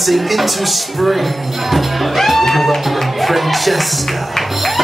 dancing into spring. London Francesca.